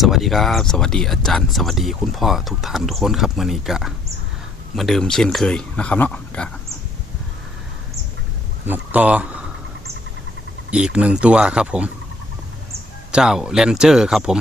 สวัสดีครับ สวัสดีอาจารย์ สวัสดีคุณพ่อทุกท่านทุกคนครับมื่อนี้กะเหมือนเดิมเช่นเคยนะครับเนาะกะนกต่ออีกหนึ่งตัวครับผม เจ้าแลนเจอร์ครับผม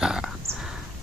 กะ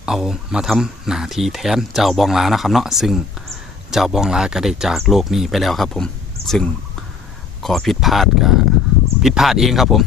เอามาทำหน้าที่แทนเจ้าบองลานะครับเนาะซึ่งเจ้าบองลาก็ได้จากโลกนี้ไปแล้วครับผม ซึ่งขอผิดพลาดกะผิดพลาดเองครับผม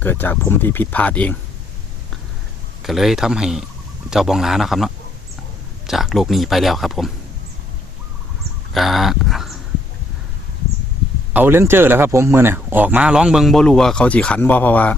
เกิดจากผมที่ผิดพลาดเอง ก็เลยทำให้เจ้าบองหลานะครับเนาะจากโลกนี้ไปแล้วครับผมก็เอาเลนเจอร์แล้วครับ ผมเมื่อเนี่ยออกมาร้องเบิงบ่รู้ว่าเขาจีขันบ่เพราะว่า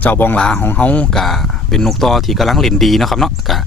เจ้าบองหลาของเขากะเป็นนกต่อที่กำลังเล่นดีนะครับเนาะกะ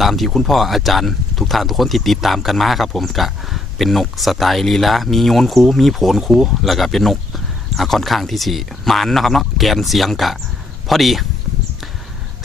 ตามที่คุณพ่ออาจารย์ทุกท่านทุกคนที่ติดตามกันมาครับ ผมกะเป็นนกสไตล์ลีลามีโยนคูมีโผลคูแล้วก็เป็นนกค่อนข้างที่สีหมันนะครับเนาะแกนเสียงกะพอดี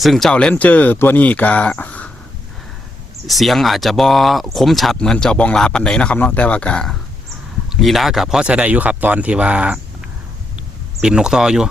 ซึ่งเจ้าเลนเจอร์ตัวนี้กะเสียงอาจจะบ่คมชัดเหมือนเจ้าบองลาปันใดนะครับเนาะแต่ว่ากะลีลากะพอใช้ได้อยู่ครับตอนที่ว่าเป็นนกต่ออยู่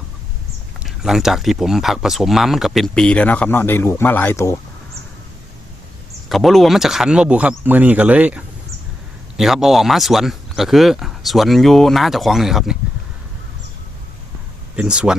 หลังจากที่ผมผักผสมมามันก็เป็นปีแล้วนะครับเนาะได้ลูกมาหลายตัวกับบ่รู้ว่ามันจะขันว่าบุครับมือนี้ก็เลย นี่ครับเอาออกมาสวนก็คือ สวนอยู่น้าเจ้าของนี่ครับนี่ เป็นสวน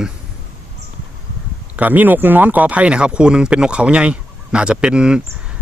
ก็มีนกนอนกอไผ่นะครับคู่หนึ่งเป็นนกเขาใหญ่น่าจะเป็น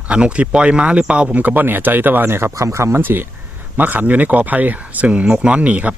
อนกที่ปล่อยมาหรือเปล่าผมก็บ่แน่ใจแต่ว่าเนี่ยครับคำคำๆมันสิมาขันอยู่ในกอไผ่ซึ่งนกนอนหนีครับ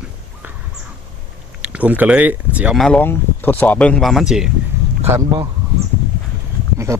ผมก็เลยสิเอามาลองทดสอบเบิ่งว่ามันสิขันบ่นะครับ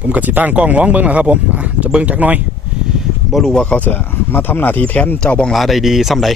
ผมก็สิตั้งกล้องลองเบิ่งนะครับ ผมจะเบิ่งจักหน่อยบ่รู้ว่าเขาจะมาทำหน้าที่แทนเจ้าบองลาได้ดีซ้ำใด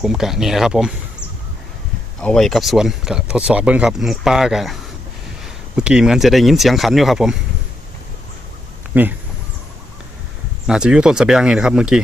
ผมกะนี่นะครับผม เอาไว้กับสวนก็ทดสอบเบิ้งครับนกป้ากะเมื่อกี้เหมือนจะได้ยินเสียงขันอยู่ครับ ผม นี่น่าจะอยู่ต้นสะเบียงนี่นะครับ เมื่อกี้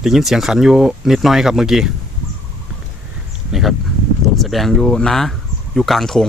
ได้ยินเสียงขันอยู่นิดหน้อยครับเมื่อกี้นี่ครับต้นสะเบียงอยู่นาอยู่กลางโถง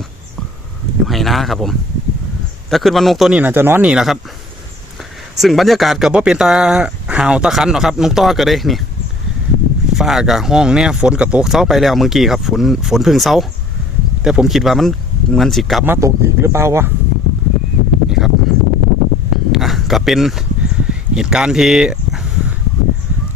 อยู่ให้นาครับผมแต่ขึ้นวันนกตัวนี้น่าจะนอนนี่แหละครับ ซึ่งบรรยากาศกับว่าเป็นตาห่าวตาขันหรอครับนกต้อก็ได้นี่ ฟ้ากับห้องเนี่ยฝนกับตกเช้าไปแล้วเมื่อกี้ครับ ฝนฝนเพึ่งเช้าแต่ผมคิดว่ามันเหมือนสิกลับมาตกอีกหรือเปล่าวะนี่ครับอะก็เป็นเหตุการณ์ที่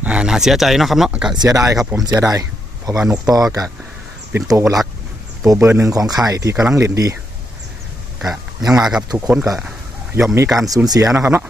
อ่าน่าเสียใจเนาะครับเนาะก็เสียดายครับ ผมเสียดายเพราะว่านกต่อก็เป็นตัวหลัก ตัวเบอร์หนึ่งของค่ที่กำลังเล่นดีก็ยังมาครับทุกคนก็ย่อมมีการสูญเสียนะครับเนาะ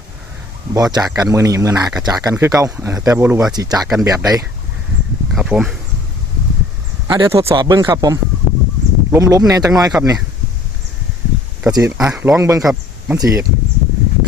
บ่จากกันมือหนีมือหนาก็จากกันคือเก่าแต่บ่รู้ว่าสิจากกันแบบใด ผมอะเดี๋ยวทดสอบเบิ้งครับ ผมล้มๆแน่จังน้อยครับเนี่ยก็สิอะลองเบิ้งครับ มันสิ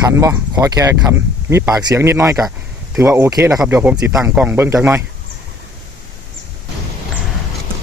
ขันบ่ขอแค่ขัน มีปากเสียงนิดหน้อยก็ถือว่าโอเคแล้วครับเดี๋ยวผมสิตั้งกล้องเบิ้งจังน้อย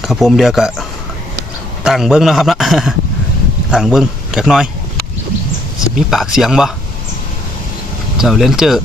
ครับผมเดี๋ยวก็ตั้งเบิ้งนะครับนะตั้งเบิ้งจักหน้อยสิมีปากเสียงบ่เจ้าเลนเจอร์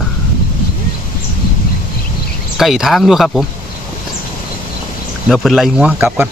ใกล้ทางอยู่ครับผม เดี๋ยวเพิ่นไล่งัวกลับกัน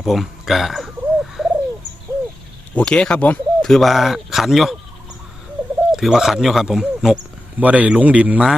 ครับผมกะโอเคครับผม ถือว่าขันอยู่ถือว่าขันอยู่ครับ ผมนกบ่ได้ลงดินมา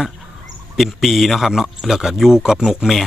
เป็นปีนะครับเนาะแล้วก็อยู่กับนกแม่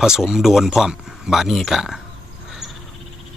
ผสมโดนพร้อมบาดนี้กะ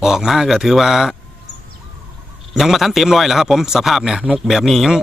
ออกมาก็ถือว่า ยังมาทันเต็มรอยแหละครับ ผมสภาพเนี่ยนกแบบนี้ยัง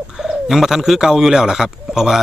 ยังมาทันคือเก่าอยู่แล้วแหละครับ เพราะว่า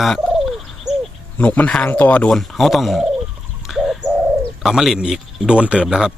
นกมันห่างตัวโดนเขาต้อง เอามาเล่นอีกโดนเติบแล้วครับ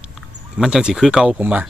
มันจังสิคือเก่าผมว่า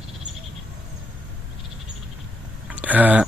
เอ่อ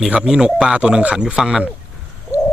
นี่ครับมีนกปลาตัวหนึ่งขันอยู่ฟังนั่น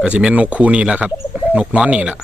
ก็จะเป็นนกคูนี่แหละครับ นกน้อนนี่แหละ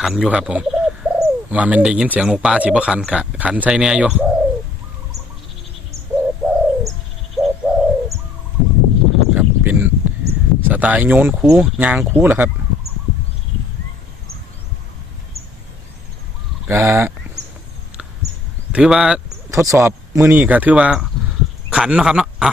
ขันอยู่ครับผมว่ามันได้ยินเสียงนกปลาสิบ่ขันกะขันใช่แน่อยู่ครับเป็นส ไตล์โยนคูยางคูแหละครับก็ถือว่าทดสอบมือนี้ก็ถือว่าขันนะครับเนาะอะ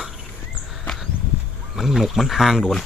มันหมกมันห่างโดน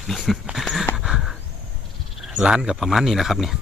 ร้านกับประมาณนี้นะครับเนี่ย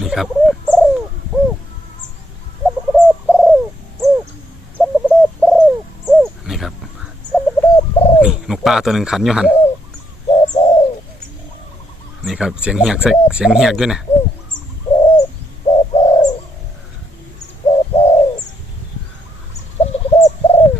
นี่ครับ นี่ครับ นี่นกปลาตัวหนึ่งขันอยู่หันนี่ครับเสียงเหียกเสียงเหียกด้วยเนี่ย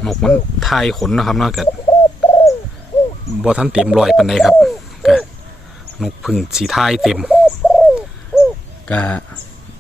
นกมันทายขนนะครับนอกจากบอทันเต็มรอยปันใดครับก็นกพึ่งสีทายเต็มก็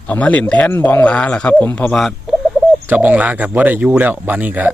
เอามาเล่นแทนบองลาแหละครับ ผมเพราะว่าเจ้าบองลากับว่าได้ยู่แล้วบานนี้ก็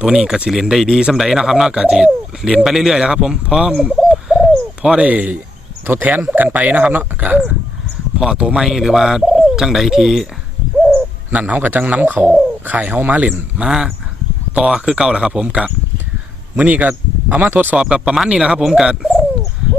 ตัวนี้ก็สิเล่นได้ดีสำใดนะครับเนาะก็สิเล่นไปเรื่อยๆแล้วครับผมเพราะเพราะได้ทดแทนกันไปนะครับเนาะก็พอตัวใหม่หรือว่าจังใดที่นั่นเขาก็จังน้ำเขาขายเขามาเล่นมาต่อคือเก่าแหละครับ ผมกะมื้อนี้ก็เอามาทดสอบกับประมาณนี้แหละครับ ผมก็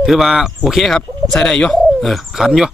ถือว่าโอเคครับใช้ได้อยู่เออขันอยู่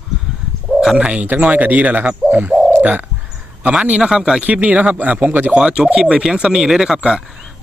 ขันให้จักน้อยก็ดีแล้วล่ะครับอืมก็ประมาณนี้นะครับกับคลิปนี้นะครับผมก็จะขอจบคลิปไว้เพียงสำนี้เลยนะครับก็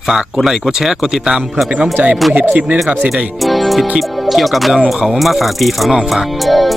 ฝากกดไลค์กดแชร์กดติดตามเพื่อเป็นกำลังใจผู้เห็นคลิปนี้นะครับสิได้เห็นคลิปเกี่ยวกับเรื่องของเขามาฝากพี่ฝากน้องฝาก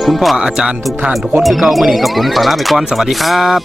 คุณพ่ออาจารย์ทุกท่านทุกคนคือเก่ามื่อนี้กับผมขอลาไปก่อนสวัสดีครับ